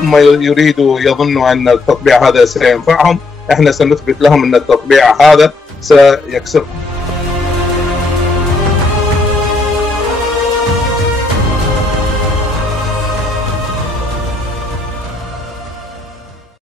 هم يريدوا يظنوا أن التطبيع هذا سينفعهم إحنا سنثبت لهم أن التطبيع هذا سيكسرهم